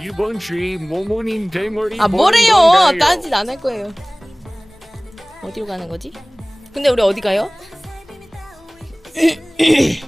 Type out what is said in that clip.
이번 주에 모모님 대머리 아 뭐래요? 건가요? 딴짓 안 할 거예요. 어디로 가는 거지? 근데 우리 어디 가요?